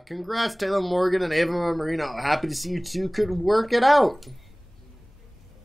Uh, congrats, Taylor Morgan and Ava Marino. Happy to see you two could work it out.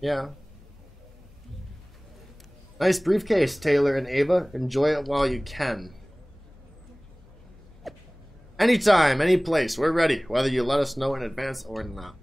Yeah. Nice briefcase, Taylor and Ava. Enjoy it while you can. Anytime, any place, we're ready, whether you let us know in advance or not.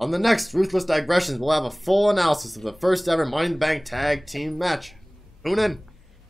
On the next Ruthless Digressions, we'll have a full analysis of the first ever the Bank tag team match. Tune in.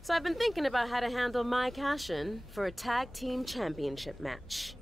So I've been thinking about how to handle my cash-in for a tag team championship match.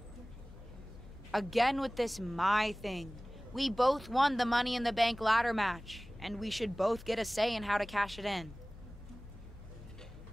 Again with this my thing. We both won the Money in the Bank ladder match, and we should both get a say in how to cash it in.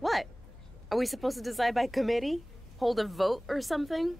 What? Are we supposed to decide by committee? Hold a vote or something?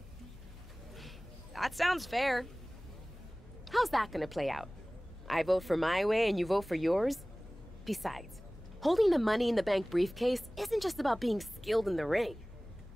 That sounds fair. How's that gonna play out? I vote for my way and you vote for yours? Besides, holding the money in the bank briefcase isn't just about being skilled in the ring.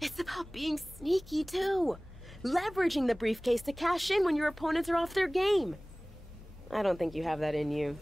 It's about being sneaky too. Leveraging the briefcase to cash in when your opponents are off their game. I don't think you have that in you.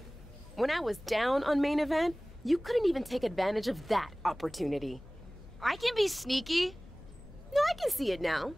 When I was down on main event, you couldn't even take advantage of that opportunity. I can be sneaky. No, I can see it now.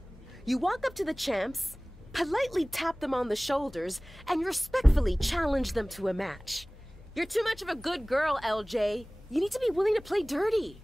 You walk up to the champs, politely tap them on the shoulders, and respectfully challenge them to a match. You're too much of a good girl, LJ. You need to be willing to play dirty.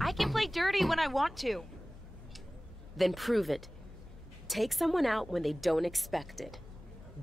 I can play dirty when I want to. Then prove it. Take someone out when they don't expect it.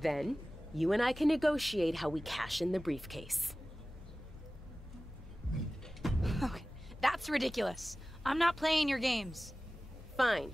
Then, you and I can negotiate how we cash in the briefcase. Okay, that's ridiculous. I'm not playing your games. Fine.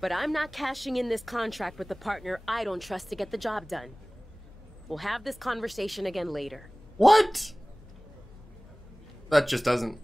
But I'm not cashing in this contract with the partner I don't trust to get the job done. We'll have this conversation again later. What? That just doesn't.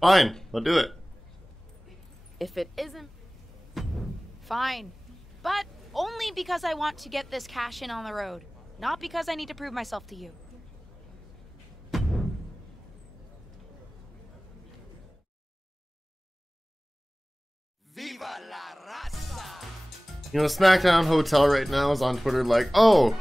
Fine, we'll do it. If it isn't, Fine. But only because I want to get this cash in on the road. Not because I need to prove myself to you. Viva la raza! You know, SmackDown Hotel right now is on Twitter like, oh,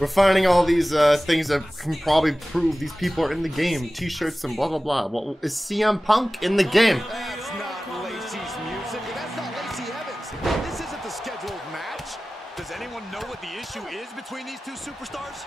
we're finding all these uh, things that can probably prove these people are in the game. T-shirts and blah blah blah. Well, is CM Punk in the game? That's not Lacey's music, that's not Lacey Evans. This isn't the scheduled match. Does anyone know what the issue is between these two superstars?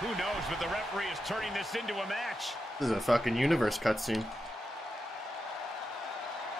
Who knows, but the referee is turning this into a match. This is a fucking universe cutscene.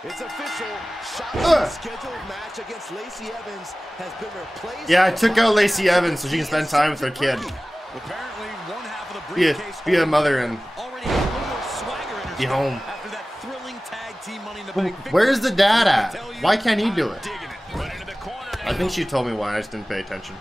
It's official. Shotzi's Ugh. scheduled match against Lacey Evans has been replaced. Yeah, I took out Lacey Evans so she can spend time with her kid. Apparently, one half of the Be a, be a mother and already a little more swagger in her Be home. After that thrilling tag team money in the bank. Where's the dad at? Why can't he do it? Digging it. Right into the corner. I think she told me why. I just didn't pay attention.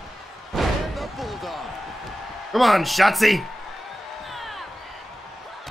And the Bulldog. Come on, Shotzi.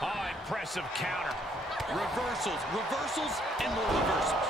Oh, impressive counter. Reversals, reversals, and more reversals.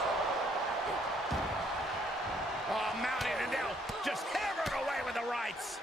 Oh, mounting and now just hammered away with the rights.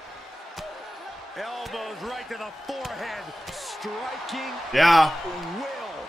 Elbows right to the forehead. Striking Yeah. will.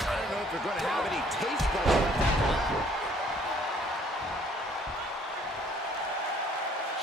I don't know if they're going to have any taste buds left after that.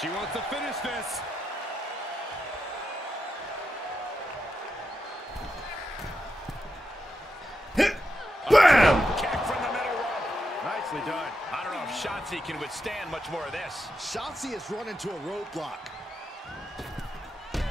She wants to finish this. Nicely done. I don't know if Shotzi can withstand much more of this. Shotzi has run into a roadblock.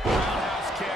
Roundhouse kick.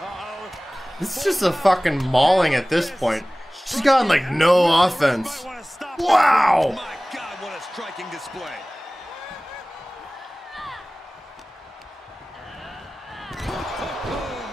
Uh-oh. This is just a fucking mauling at this point. She's gotten like no offense. Might wanna stop Wow. My God, what a striking display.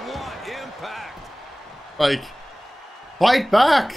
what impact. Like, fight back.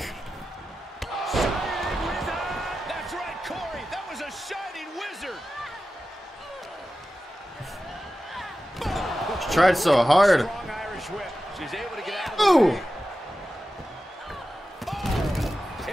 Of the Ooh. way.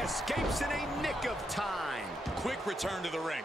Escapes in a nick of time. Quick return to the ring.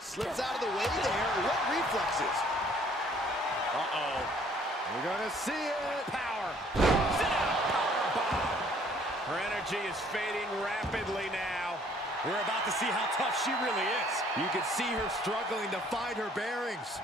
Slips out of the way there. What reflexes? Uh-oh. We're going to see it. Power. Sit down. Power bomb. Her energy is fading rapidly now. We're about to see how tough she really is. You can see her struggling to find her bearings.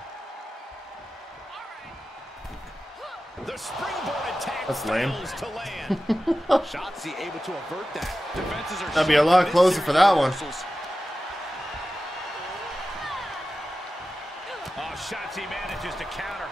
The springboard attack That's lame. to land. Shotzi able to avert that. Defenses are That'd be a lot closer for that one. Oh, Shotzi manages to counter.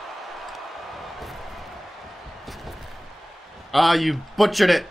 Ah, you butchered it.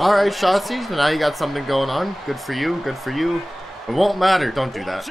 All right, Shotzi. So now you got something going on. Good for you. Good for you. It won't matter. Don't do that.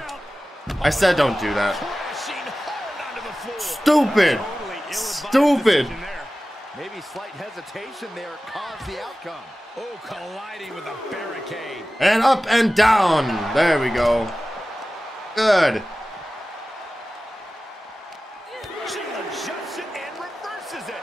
I said don't do that. Crashing hard onto the floor. Stupid. Stupid. Maybe slight hesitation there caused the outcome. Oh, colliding with a barricade. And up and down. There we go. Good. She adjusts it and reverses it.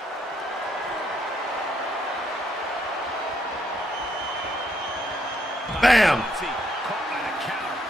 Bam. Shotzi caught by the counter.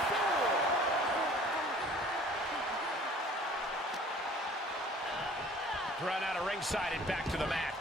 Run out of ringside and back to the mat.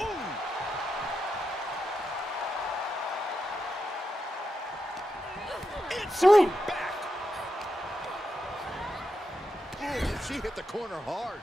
Ooh. Insert back. Ooh, she hit the corner hard.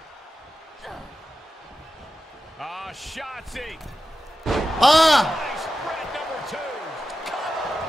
Ah, Shotzi. Ah. Nice spread number two.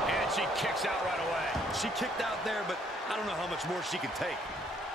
And she kicks out right away. She kicked out there, but I don't know how much more she can take.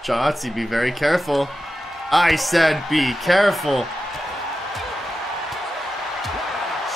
Shotzi, be very careful. I said be careful.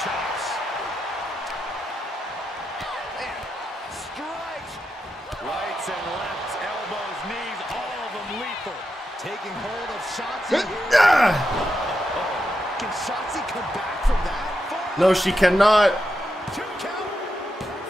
Chops. Man, strikes. Rights and lefts, elbows, knees, all of them lethal. Taking hold of Shotzi. Ah! Oh, can Shotzi come back from that? No, she cannot.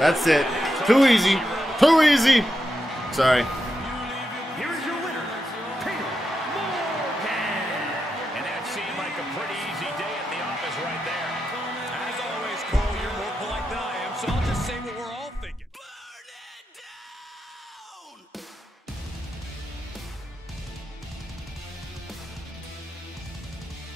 That's it. Too easy. Too easy. Sorry.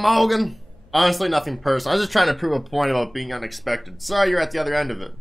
Morgan? Honestly, nothing personal. I was just trying to prove a point about being unexpected. Sorry you're at the other end of it.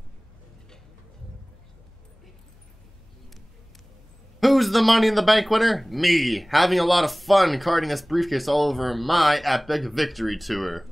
Who's the Money in the Bank winner? Me, having a lot of fun carting this briefcase all over my epic victory tour.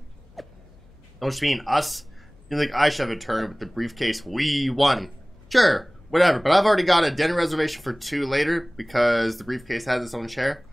Don't you mean us? You think I should have a turn with the briefcase? We won. Sure, whatever, but I've already got a dinner reservation for two later because the briefcase has its own chair.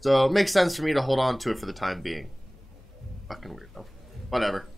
So it makes sense for me to hold on to it for the time being. Fucking weird though. Whatever.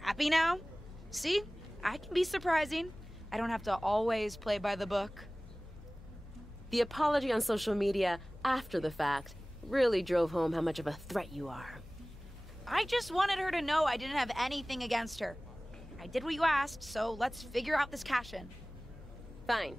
Happy now? See? I can be surprising. I don't have to always play by the book. The apology on social media after the fact really drove home how much of a threat you are. I just wanted her to know I didn't have anything against her. I did what you asked, so let's figure out this cash in. Fine.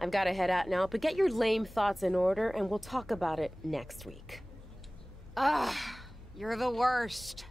I've got to head out now, but get your lame thoughts in order and we'll talk about it next week. Ugh, you're the worst.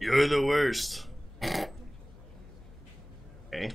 You're the worst. Okay.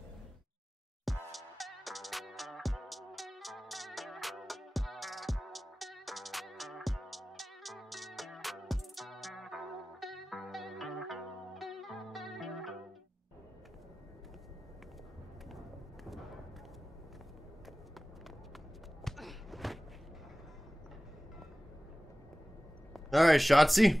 All right, Shotzi.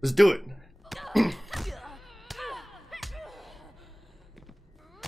Let's do it.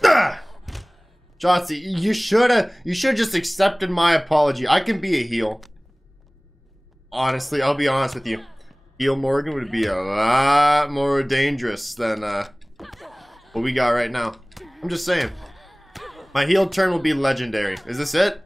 Ah! Shotzi, you shoulda, you should just accepted my apology. I can be a heel. Honestly, I'll be honest with you. Heel Morgan would be a lot more dangerous than uh, what we got right now. I'm just saying. My heel turn will be legendary. Is this it?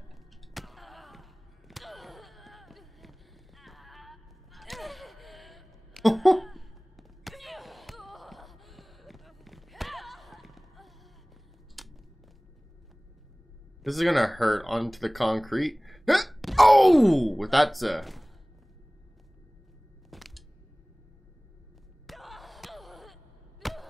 This is gonna hurt onto the concrete. Oh! That's a...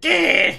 Gah!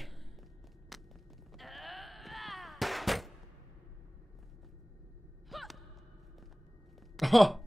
Oh.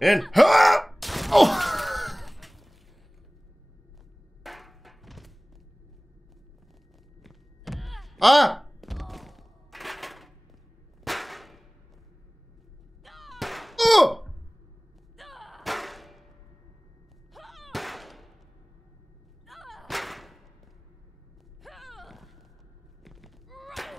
And ha! Ah! Oh. Ah! Oh!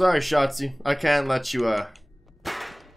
Sorry, Shotzi. I can't let you, uh,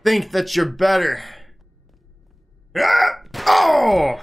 think that you're better. Ah! Oh!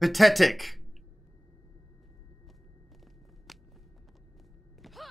Pathetic.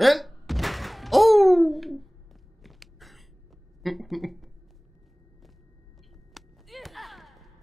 And oh.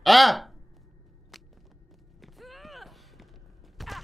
ah.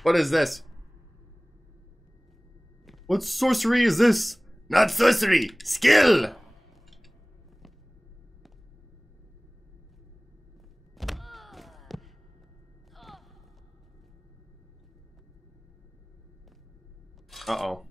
What is this? What sorcery is this? Not sorcery, skill! Uh-oh.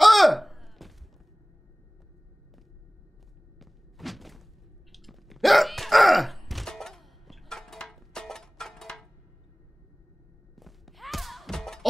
Ah! Ah! Ah!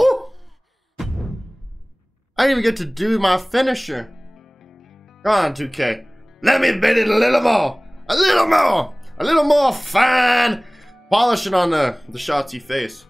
Oh! I didn't even get to do my finisher. Come on, 2K. Let me bid it a little more. A little more. A little more fine. Polishing on the, the Shotzi face.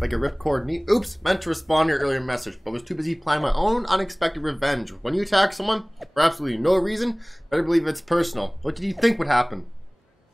Like a ripcord knee. Oops, meant to respond to your earlier message, but was too busy planning my own unexpected revenge. When you attack someone for absolutely no reason, better believe it's personal. What did you think would happen?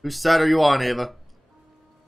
Whose side are you on, Ava?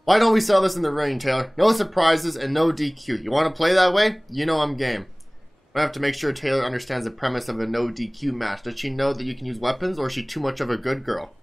Why don't we sell this in the ring, Taylor? No surprises and no DQ. You want to play that way? You know I'm game. I have to make sure Taylor understands the premise of a no DQ match. Does she know that you can use weapons, or is she too much of a good girl?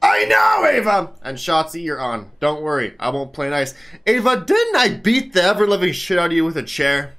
I know, Ava! And Shotzi, you're on. Don't worry, I won't play nice. Ava, didn't I beat the ever-living shit out of you with a chair?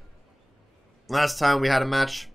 Last time we had a match.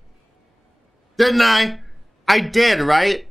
Didn't I? I did, right?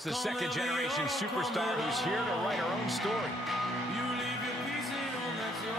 It's the second generation superstar who's here to write her own story.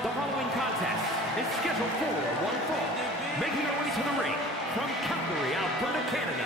The following contest is scheduled for one fall. Making her way to the ring from Calgary, Alberta, Canada,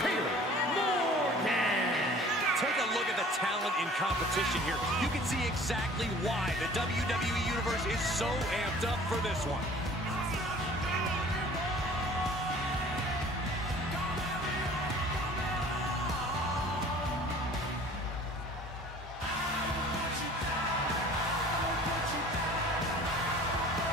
Taylor Morgan. Take a look at the talent in competition here. You can see exactly why the WWE Universe is so amped up for this one.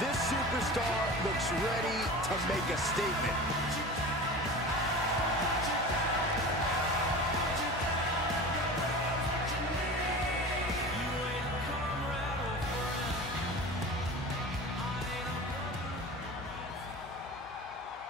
This superstar looks ready to make a statement.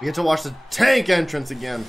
We get to watch the tank entrance again.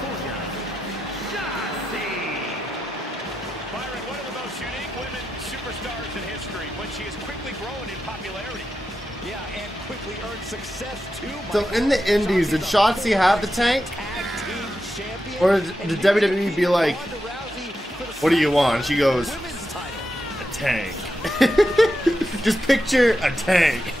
Indies, did Shotzi have the tank? Tag team champion, Or did and the now WWE be like, Ronda Rousey for the What do you want? She goes, a tank. Just picture a tank.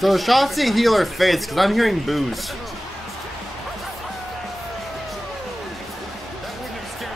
So Shotzi healer fades because I'm hearing boos.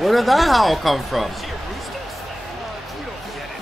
Where did that howl come from?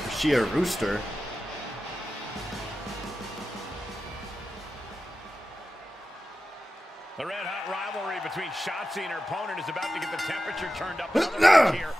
Is she a rooster? The red hot rivalry between Shotzi and her opponent is about to get the temperature turned up here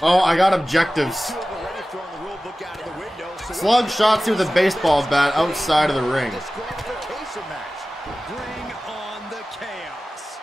Oh, I got objectives. Two have already thrown the rule book out of the window. So Slug Shotzi with a baseball bat outside of the ring. disqualification match. Bring on the chaos.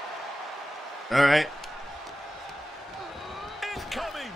Alright. incoming.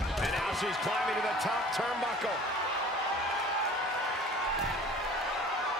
And now she's climbing to the top turnbuckle.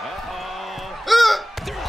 Uh-oh.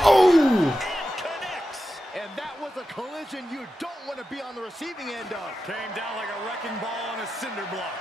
Oh! Connects. And that was a collision you don't want to be on the receiving end of. Came down like a wrecking ball on a cinder block.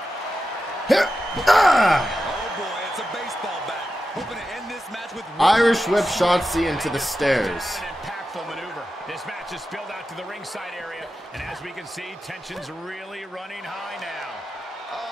Here. Ah! Oh boy, it's a baseball bat. Hoping to end this match with Irish whip Shotzi into the stairs. Impactful maneuver. This match is spilled out to the ringside area, and as we can see, tension's really running high now.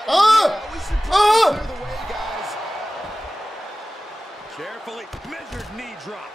Ah! We should probably Ah! the way, guys. Carefully measured knee drop.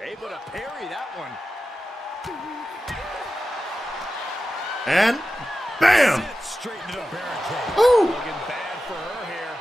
Able to parry that one. And bam! Straight into the barricade. Ooh! Looking bad for her here.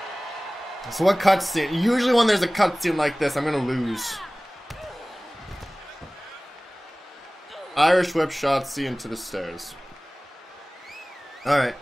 So what cutscene? Usually when there's a cutscene like this, I'm gonna lose. Irish whip Shotzi into the stairs. Alright.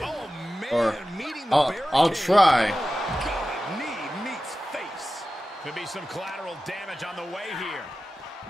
Oh Or meeting the I'll, barricade. I'll try. God, knee meets face. Could be some collateral damage on the way here.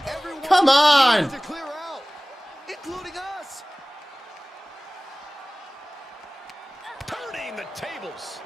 Everyone Come on! to clear out, including us. Turning the tables.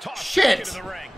Tossed Shit. the ring.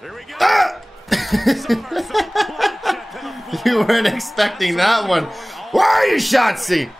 Here we go. Ah! Somersault plunge to the floor. you weren't expecting that one. Where are you, Shotzi?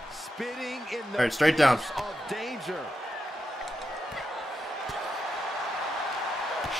All right, straight down. face of danger.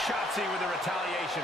Shotzi with the retaliation.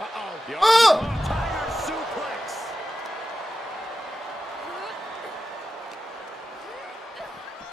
Uh-oh. The Oh! Tiger suplex.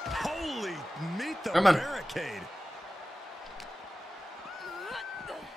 Holy, meet the Come on. barricade.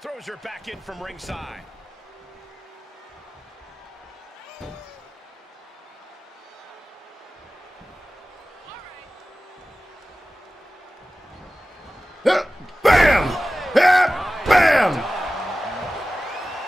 Throws her back in from ringside. Bam! Bam!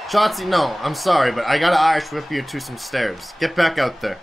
Shotzi, no, I'm sorry, but I gotta Irish whip you to some stairs. Get back out there.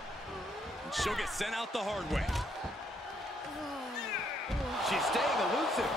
She'll get sent out the hard way. She's staying elusive.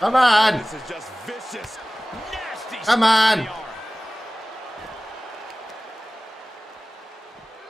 Come on! This is just vicious. Come on.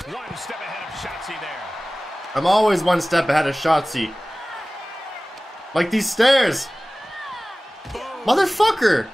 One step ahead of Shotzi there. I'm always one step ahead of Shotzi. Like these stairs! Motherfucker!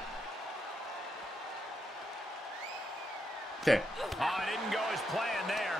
Okay. Oh, it didn't go as planned there.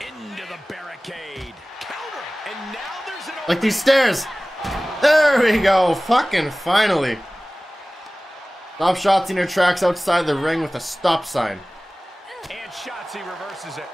Into the barricade. Counter. And now there's an Like these stairs! There we go! Fucking finally! Stop Shotzi in her tracks outside the ring with a stop sign. And Shotzi reverses it.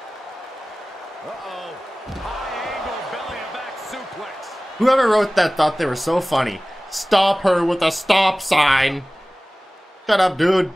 Uh-oh. High angle belly and back suplex. Whoever wrote that thought they were so funny. Stop her with a stop sign! Shut up, dude.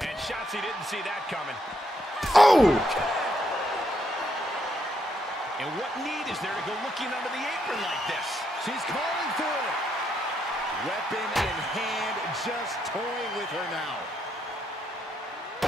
And Shotzi didn't see that coming. Oh!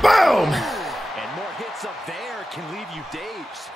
Boom! And more hits up there can leave you dazed.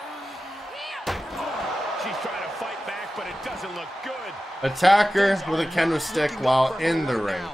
She's trying to fight back, but it doesn't look good. Attacker with a kendo stick while in the ring.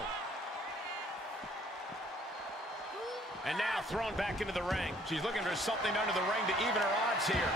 And now thrown back into the ring. She's looking for something under the ring to even her odds here.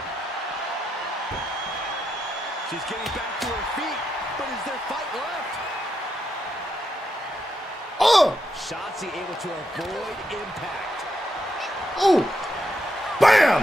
She's getting back to her feet, but is there fight left? Oh! Shotzi able to avoid impact. Oh! Bam!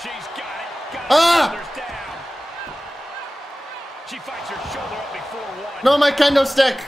She's got it. Got ah! Down. She fights her shoulder up before one. No, my kendo stick.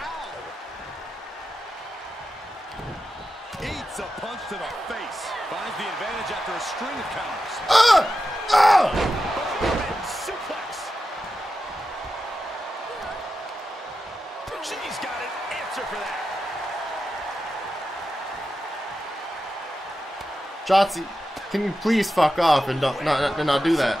Shotzi, can you please fuck off and don't not, not, not do that?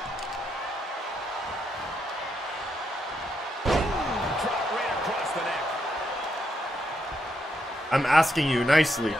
I'm asking you nicely.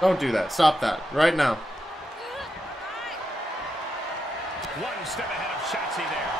Don't do that. Stop that. Right now. One step ahead of Shotzi there.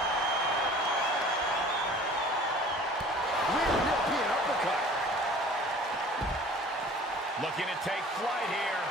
Rear European uppercut. Looking to take flight here.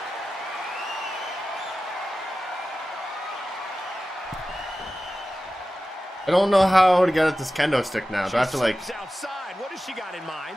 I don't know how to get at this kendo stick now. Do I have to like... Outside. What has she got in mind?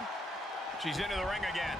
She's into the ring again.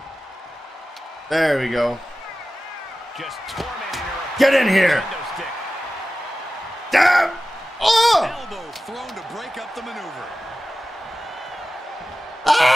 There we go. Just tormenting her. Get in here! Damn! Oh! Elbow thrown to break up the maneuver. Ah!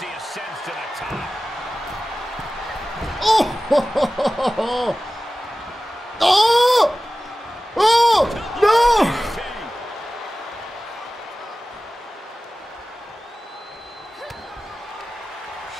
Shotzi ascends to the top. Oh! Oh! Oh! No!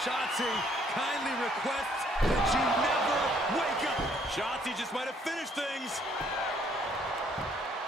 Shotzi kindly requests that you never wake up. Shotzi just might have finished things.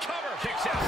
Cover. Kicks out.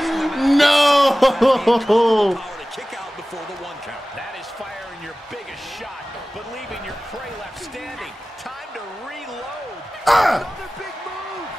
No! Power to kick out before the one count. That is firing your biggest shot, but leaving your prey left standing. Time to reload. Ah! Another big move.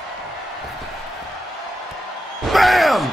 Bam!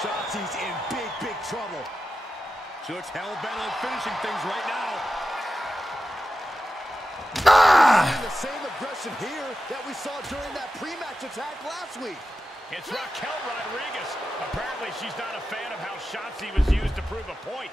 Shotzi's in big, big trouble. She looks hell-bent on finishing things right now. Ah! The same aggression here that we saw during that pre-match attack last week. It's Raquel Rodriguez. Apparently, she's not a fan of how Shotzi was used to prove a point.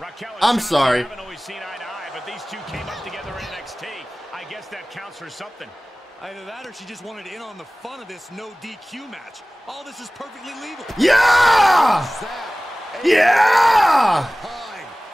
Raquel I'm Shotzi sorry. haven't always seen eye to eye, but these two came up together in NXT. I guess that counts for something. Either that or she just wanted in on the fun of this no DQ match. All this is perfectly legal. Yeah! Yeah!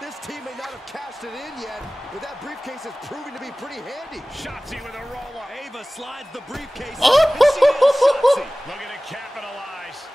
This team may not have cashed it in yet, but that briefcase is proving to be pretty handy. Shotzi with a roll-up. Ava slides the briefcase. Oh! and she is Shotzi. Looking to capitalize.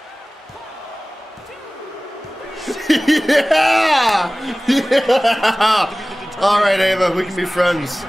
Yeah! Yeah! All right, Ava, we can be friends.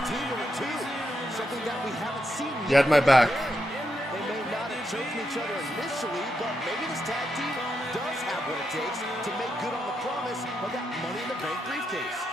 You had my back. They may not have chosen each other initially, but maybe this tag team does have what it takes to make good on the promise of that Money in the Bank briefcase.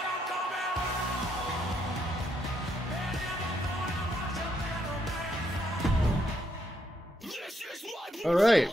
All right.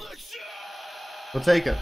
We'll take it.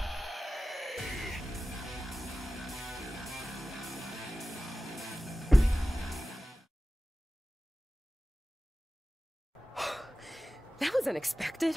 That was unexpected.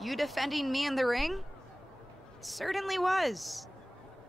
You defending me in the ring? Certainly was.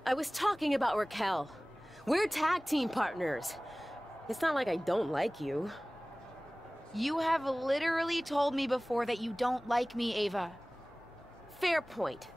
I was talking about Raquel. We're tag team partners. It's not like I don't like you. You have literally told me before that you don't like me, Ava. Fair point.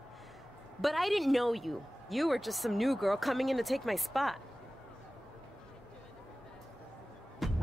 But I didn't know you. You were just some new girl coming in to take my spot.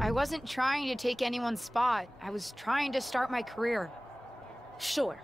I wasn't trying to take anyone's spot. I was trying to start my career. Sure.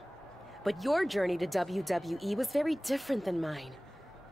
But your journey to WWE was very different than mine.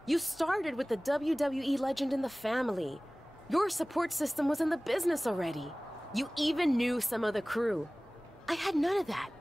You started with the WWE legend in the family. Your support system was in the business already. You even knew some of the crew. I had none of that.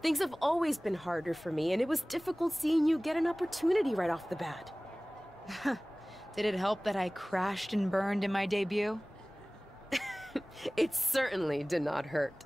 Things have always been harder for me, and it was difficult seeing you get an opportunity right off the bat. Did it help that I crashed and burned in my debut? It certainly did not hurt.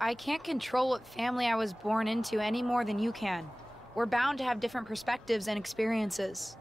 I can't control what family I was born into any more than you can. We're bound to have different perspectives and experiences.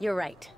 You're right.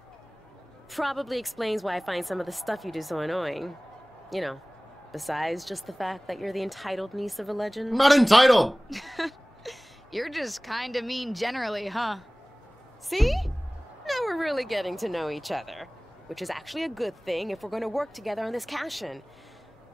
Probably explains why I find some of the stuff you do so annoying. You know, besides just the fact that you're the entitled niece of a I'm legend. not entitled. You're just kinda mean generally, huh? See? Now we're really getting to know each other. Which is actually a good thing if we're going to work together on this cash in.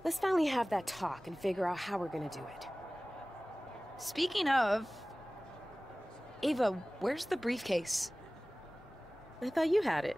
Let's finally have that talk and figure out how we're going to do it. Speaking of. Ava, where's the briefcase? I thought you had it.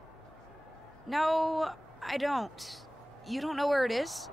No, I don't. You don't know where it is?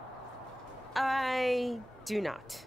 I do not.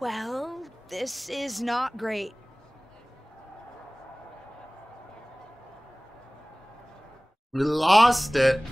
Well, this is not great. We lost it.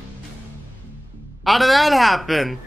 How did that happen?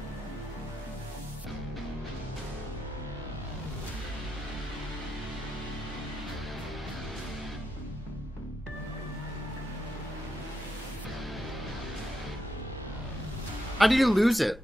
How do you lose it?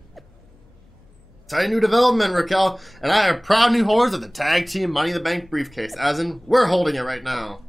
Exciting new development, Raquel, and I are proud new holders of the Tag Team Money in the Bank briefcase, as in, we're holding it right now.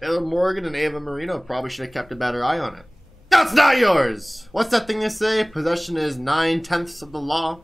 Taylor Morgan and Ava Marino probably should have kept a better eye on it. That's not yours! What's that thing they say? Possession is nine tenths of the law?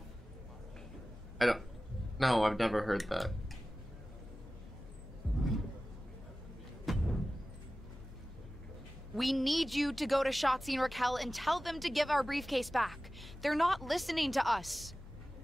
I don't. No, I've never heard that. We need you to go to Shotzi and Raquel and tell them to give our briefcase back. They're not listening to us.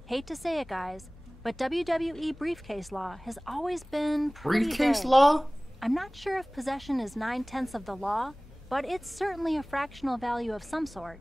Hate to say it, guys, but WWE briefcase law has always been pretty Briefcase vague. law? I'm not sure if possession is nine tenths of the law, but it's certainly a fractional value of some sort.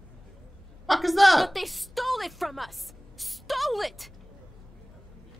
Fuck is that? But they stole it from us! Stole it!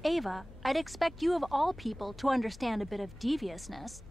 Ava, I'd expect you of all people to understand a bit of deviousness.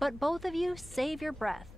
But both of you save your breath.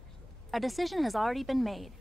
A decision has already been made.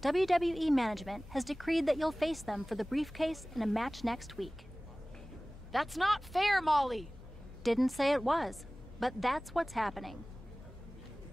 WWE management has decreed that you'll face them for the briefcase in a match next week. That's not fair, Molly. Didn't say it was, but that's what's happening.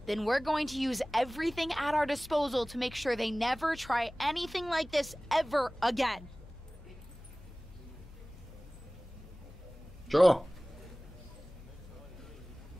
Then we're going to use everything at our disposal to make sure they never try anything like this ever again. Sure.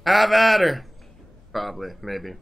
Have at her. Probably, maybe.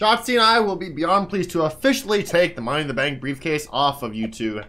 Shotzi and I will be beyond pleased to officially take the Money in the Bank briefcase off of you two.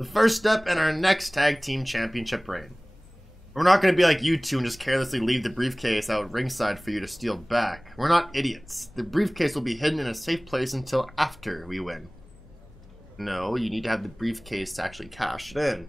The first step in our next tag team championship reign. We're not going to be like you two and just carelessly leave the briefcase out ringside for you to steal back. We're not idiots. The briefcase will be hidden in a safe place until after we win. No, you need to have the briefcase to actually cash it in.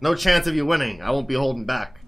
No chance of you winning. I won't be holding back.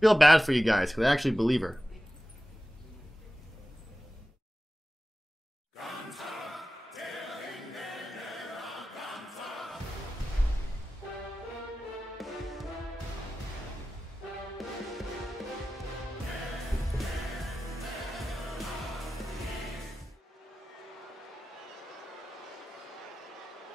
Feel bad for you guys, because I actually believe her.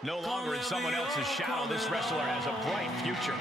No longer in someone else's shadow, this wrestler has a bright future.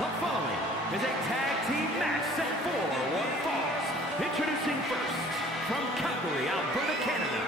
The following is a tag team match set for one fall. Introducing first, from Calgary, Alberta, Canada,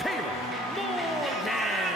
Taylor Morgan.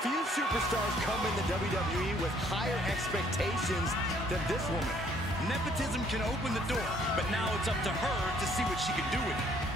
Few superstars come in the WWE with higher expectations than this woman. Nepotism can open the door, but now it's up to her to see what she can do with it.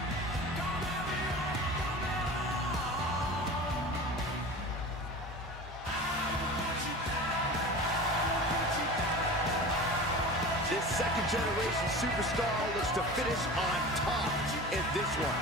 This second generation superstar looks to finish on top in this one.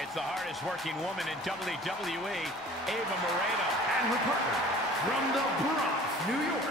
It's the hardest working woman in WWE, Ava Moreno. And her partner, from the Bronx, New York, Ava Moreno.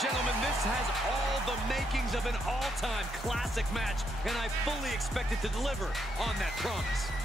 Gentlemen, this has all the makings of an all-time classic match, and I fully expect it to deliver on that promise.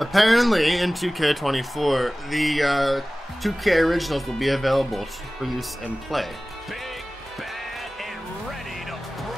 Apparently, in 2K24, the uh, 2K originals will be available for use and play. Big.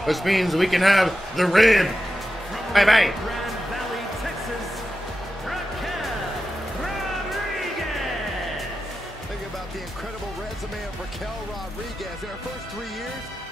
Which means we can have the rib. Bye bye.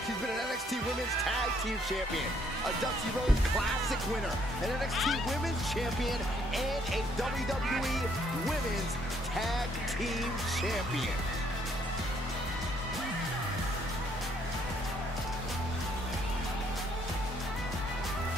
She's been an NXT Women's Tag Team Champion, a Dusty Rhodes Classic winner, an NXT Women's Champion, and a WWE Women's Tag Team Champion.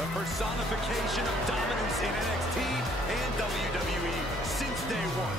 The personification of dominance in NXT and WWE since day one.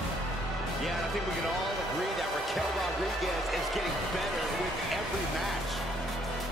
Yeah, and I think we can all agree that Raquel Rodriguez is getting better with every match.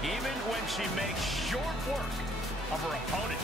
Even when she makes short work of her opponent.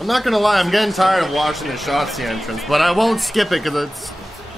I'm not gonna lie, I'm getting tired of watching the Shotzi entrance, but I won't skip it because it's,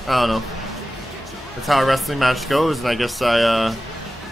I don't know. That's how a wrestling match goes, and I guess I uh,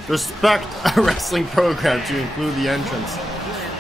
respect a wrestling program to include the entrance.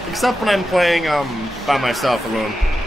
Except when I'm playing um by myself alone.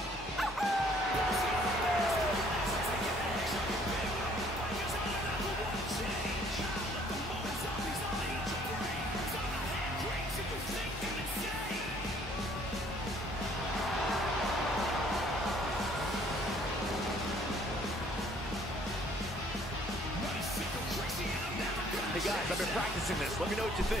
I've been practicing this. Let me know what you think.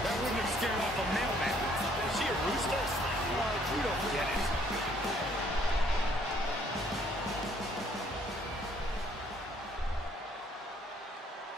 That wouldn't have scared off a mailman. Is she a rooster? Oh, you don't get it.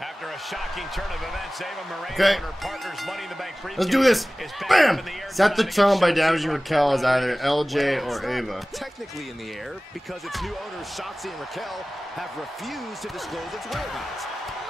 After a shocking turn of events, Ava Moreno Okay. and her partner's Money in the Bank briefcase Let's do this. Bam! up in the air Set the tone by damaging Raquel as either LJ or Ava. Technically in the air because its new owners, Shotzi and Raquel, have refused to disclose its whereabouts.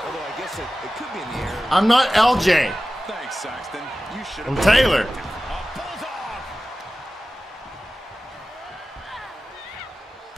Although I guess it, it could be in the air. I'm not LJ. Thanks, Saxton. You should I'm. Taylor. A bulldog!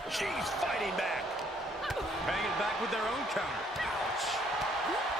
She's fighting back. Banging back with their own counter. Ouch.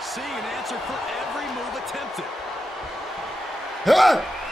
Seeing an answer for every move attempted. Ah!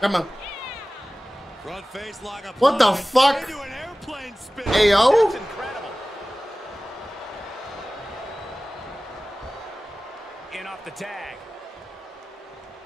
Come on. Front face lock What the fuck? Into an airplane spin. Ayo? In off the tag.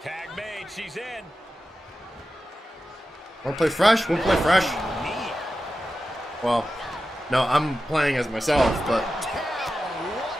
Tag made. She's in. Wanna play fresh? Wanna play fresh? Well, no, I'm playing as myself, but what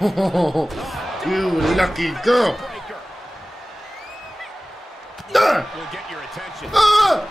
a slam. you lucky girl. Ah! Will get your attention. Ah!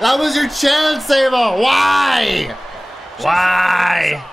That was your chance, Ava. Why? Why?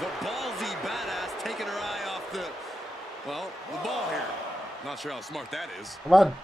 The ballsy badass taking her eye off the, well, the ball here. Not sure how smart that is. Come on.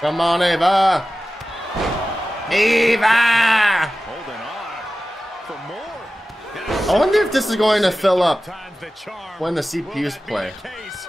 Come on, Eva. Ava! Holding on for more. I wonder if this is going to fill up Times the charm. when the CPUs play. the case?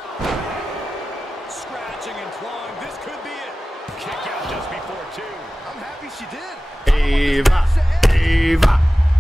Scratching and clawing. This could be it. Kick out just before two. I'm happy she did. Ava, Ava,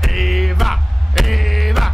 Ava, Ava.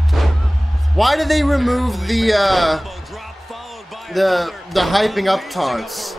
Why did they remove the uh Elbow drop followed by the the hyping up taunts?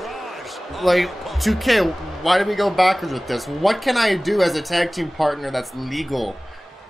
Like 2K, why did we go backwards with this? What can I do as a tag team partner that's legal?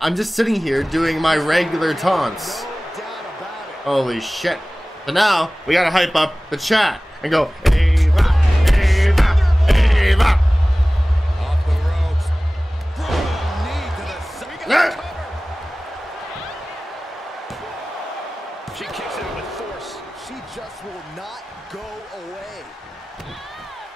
I'm just sitting here doing my regular taunts. No doubt about it. Holy shit. So now we gotta hype up the chat and go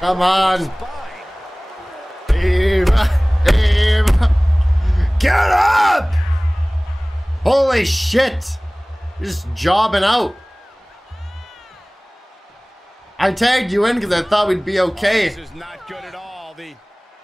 Come on. Eva, Eva, get up! Holy shit! Just jobbing out. I tagged you in because I thought we'd be okay. This is not good at all. The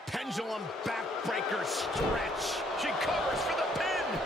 pendulum backbreaker stretch. She covers for the pin.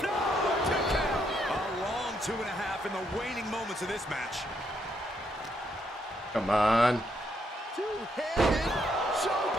No, two count. A long two and a half in the of this match. Come on.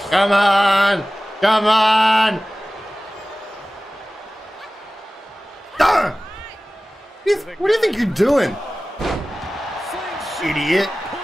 Come on! Come on! Ah! What do you, what do you think you're doing? Idiot. Point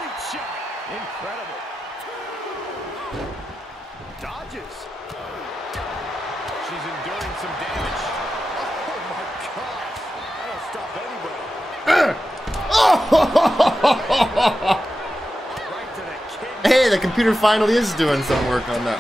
Oh my gosh. That'll stop anybody. Right to the kidney. Hey, the computer finally is doing some work on that.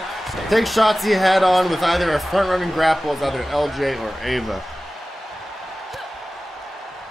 Take shots he had on with either a front running grapple as either LJ or Ava.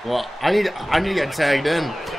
Well, I need I need to get tagged in. Ava's.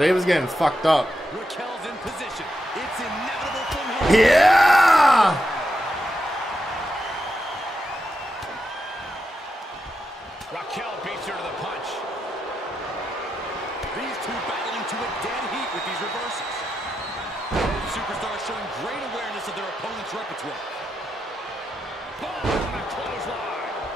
Ava's getting fucked up. Raquel's in position. It's inevitable from here. Yeah!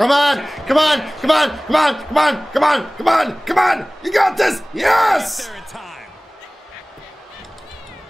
Come on, come on, come on, come on, come on, come on, come on, come on. You got this. Yes.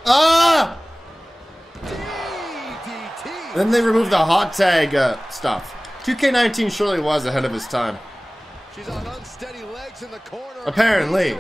Ah. Then they removed the hot tag uh, stuff. 2K19 surely was ahead of his time. She's on unsteady legs in the corner. Apparently.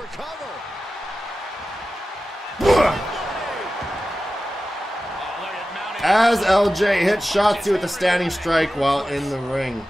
As LJ hits Shotzi with a standing strike while in the ring.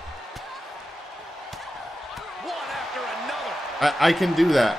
I, I can do that.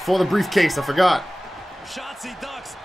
For the briefcase, I forgot. Shotzi ducks,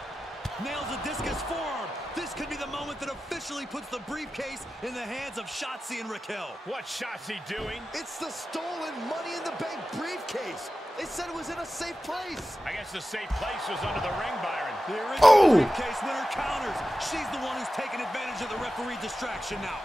nails a discus forearm. This could be the moment that officially puts the briefcase in the hands of Shotzi and Raquel. What's Shotzi doing? It's the stolen Money in the Bank briefcase. They said it was in a safe place. I guess the safe place was under the ring, Byron. The original Oh! briefcase winner counters. She's the one who's taking advantage of the referee distraction now.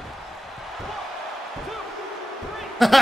the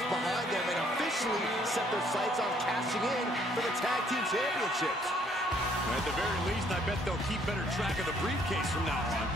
now they can put this behind them and officially set their sights on cashing in for the tag team championships. At the very least, I bet they'll keep better track of the briefcase from now on.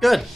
Good.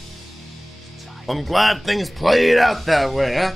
I'm glad things played out that way, huh?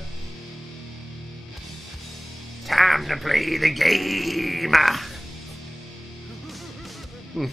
Time to play the game. ah. Hmm.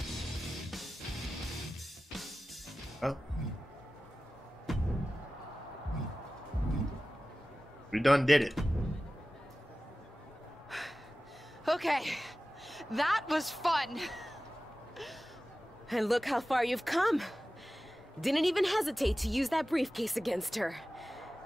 We done did it. Okay, that was fun. And look how far you've come. Didn't even hesitate to use that briefcase against her.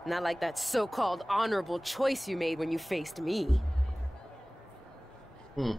Not like that so-called honorable choice you made when you faced me. Hmm.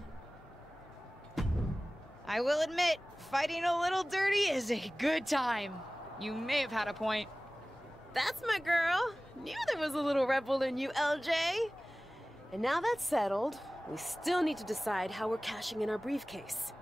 I will admit, fighting a little dirty is a good time. You may have had a point. That's my girl. Knew there was a little rebel in you, LJ. And now that's settled, we still need to decide how we're cashing in our briefcase.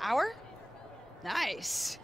Hour? Nice.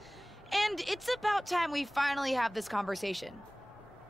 And it's about time we finally have this conversation.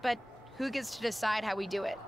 But who gets to decide how we do it?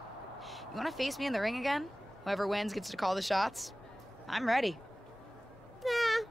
You want to face me in the ring again? Whoever wins gets to call the shots? I'm ready. Nah,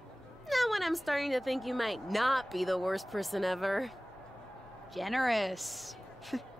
not when I'm starting to think you might not be the worst person ever. Generous.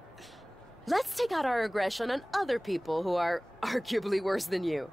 Let's take out our aggression on other people who are arguably worse than you.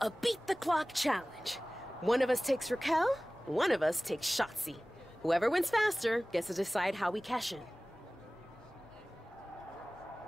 A beat the clock challenge. One of us takes Raquel, one of us takes Shotzi. Whoever wins faster gets to decide how we cash in.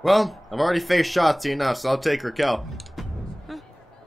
Well, I've already faced Shotzi enough, so I'll take Raquel. Hmm,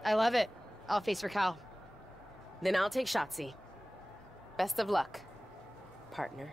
I love it. I'll face Raquel. Then I'll take Shotzi. Best of luck, partner.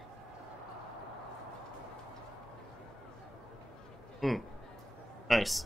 Hmm. Nice.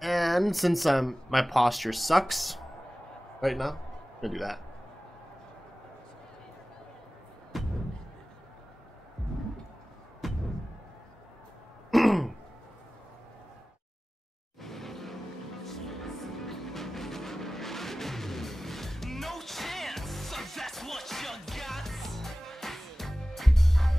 And since um my posture sucks right now, I'm gonna do that.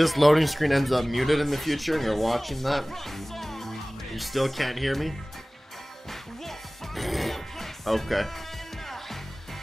This loading screen ends up muted in the future and you're watching that, you still can't hear me? Okay.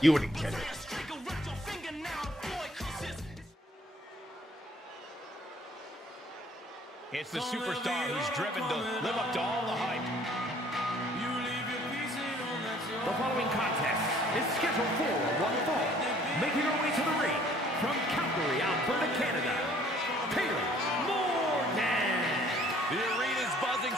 You wouldn't get it. It's the superstar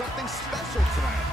something special tonight.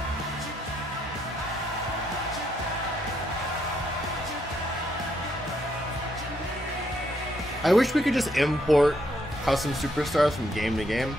I wish we could just import custom superstars from game to game.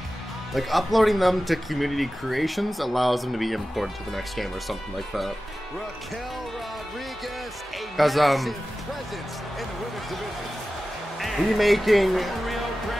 Like uploading them to community creations allows them to be imported to the next game or something like that. Raquel Rodriguez, a 'Cause, um, presence in the women's division. Remaking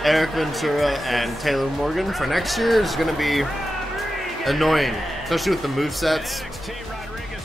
Eric Ventura and Taylor Morgan for next year is gonna be annoying, especially with the move sets.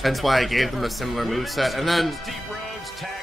Hence why I gave them a similar move set. And then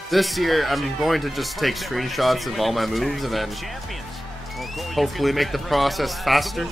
this year I'm going to just take screenshots of all my moves and then hopefully make the process faster.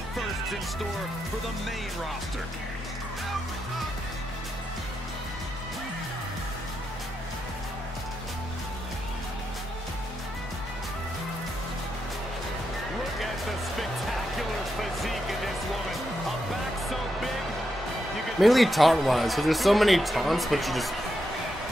Mainly taunt wise, because there's so many taunts, but you just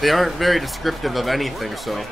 they aren't very descriptive of anything, so you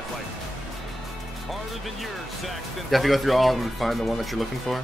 have to go through all of them to find the one that you're looking for.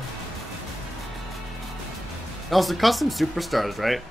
And also custom superstars, right?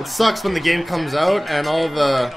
It sucks when the game comes out and all the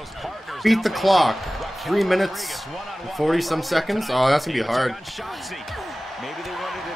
beat the clock. Three minutes and 40 some seconds? Oh, that's gonna be hard.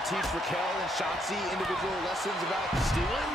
Teach Raquel and Shotzi individual lessons about stealing?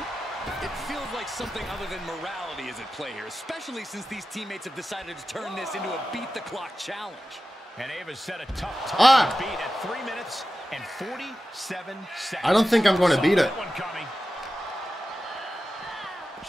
It feels like something other than morality is at play here, especially since these teammates have decided to turn this into a beat the clock challenge. And Ava set a tough Ah! target beat at 3 minutes and 47 seconds. I don't think I'm going to beat it. She one coming.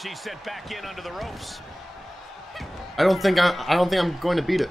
She's sent back in under the ropes. I don't think I, I don't think I'm going to beat it.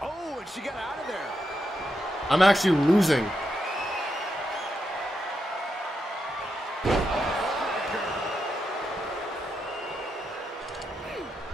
Oh, and she got out of there. I'm actually losing.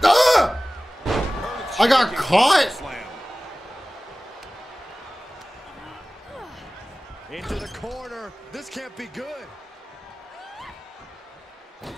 Ah! I got caught. Into the corner. This can't be good.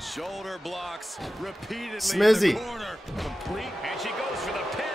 Shoulder blocks repeatedly Smizzy. in the corner. Complete, and she goes for the pin.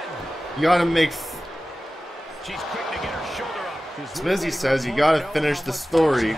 You gotta make. She's quick to get her shoulder up. Smizzy says you gotta finish the story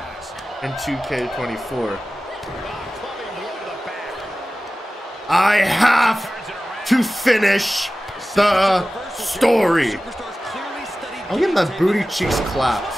in 2K24. Clubbing blow to the back. I have Turns it around. to finish the story. Superstars clearly studied I'm getting my booty cheeks clapped.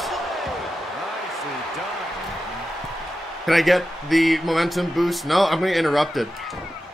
Can I get the momentum boost? No, I'm gonna get interrupted.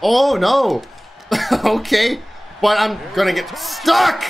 Oh no! okay, but I'm gonna get stuck!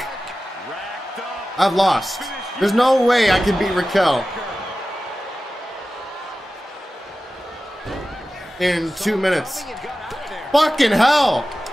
I've lost. There's no way I can beat Raquel. In two minutes. And got out of there. Fucking hell!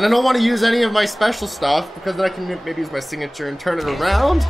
And I don't want to use any of my special stuff because then I can maybe use my signature and turn it around.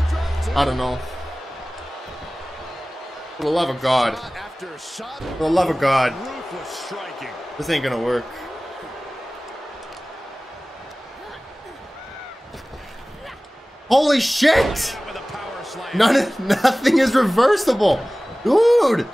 I don't know. For the love of God. For the love of God. This ain't gonna work. Holy shit! None, nothing is reversible. Dude!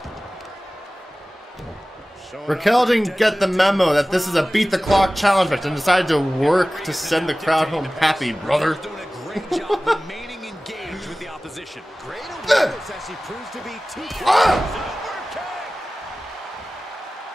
Raquel didn't get the memo that this is a beat the clock challenge match and decided to work to send the crowd home happy, brother. Doing a great job remaining engaged with the opposition. Great awareness as she proves to be too quick. Ah!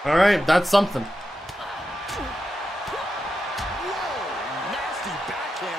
Alright, that's something.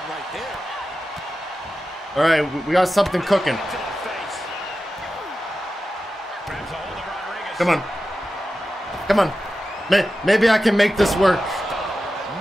Backhand right we- got something cooking. To the Come on. Maybe I can make this work.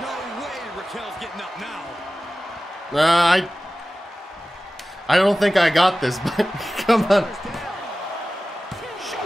No way Raquel's getting up now. Uh, I... I don't think I got this, but come on.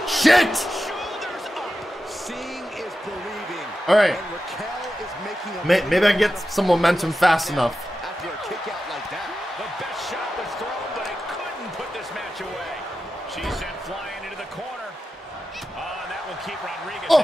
Shit! Shoulders up. Seeing is believing. All right. And Raquel is making a May- Maybe I can get some momentum fast enough. after a kick out like that. The best shot was thrown, but it couldn't put this match away. She's sent flying into the corner. Oh, and that will keep Rodriguez Oh.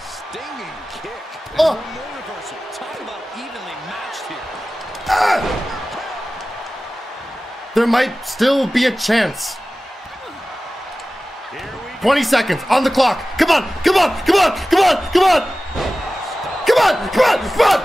Stinging kick. Oh! Reversal. Talk about evenly matched here. There might still be a chance. Here we go. 20 seconds on the clock. Come on, come on, come on, come on, come on. Come on, come on, come on.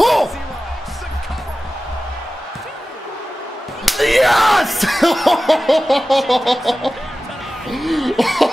Oh! Yes!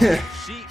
this match. She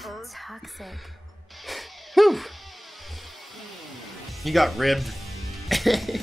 earned you got ribbed.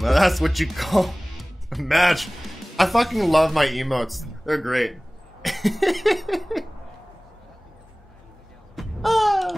Now that's what you call a match. I fucking love my emotes. They're great. Ah.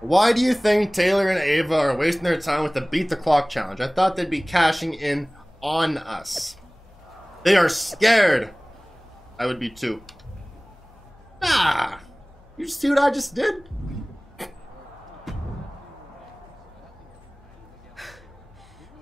Why do you think Taylor and Ava are wasting their time with the beat the clock challenge? I thought they'd be cashing in on us. They are scared. I would be too. Ah, you see what I just did?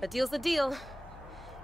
A deal's a deal.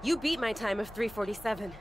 You beat my time of 347.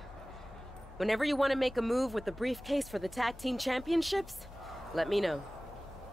Whenever you want to make a move with the briefcase for the tag team championships, let me know.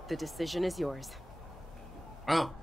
The decision is yours. Oh.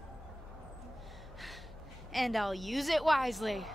And I'll use it wisely.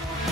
Bye.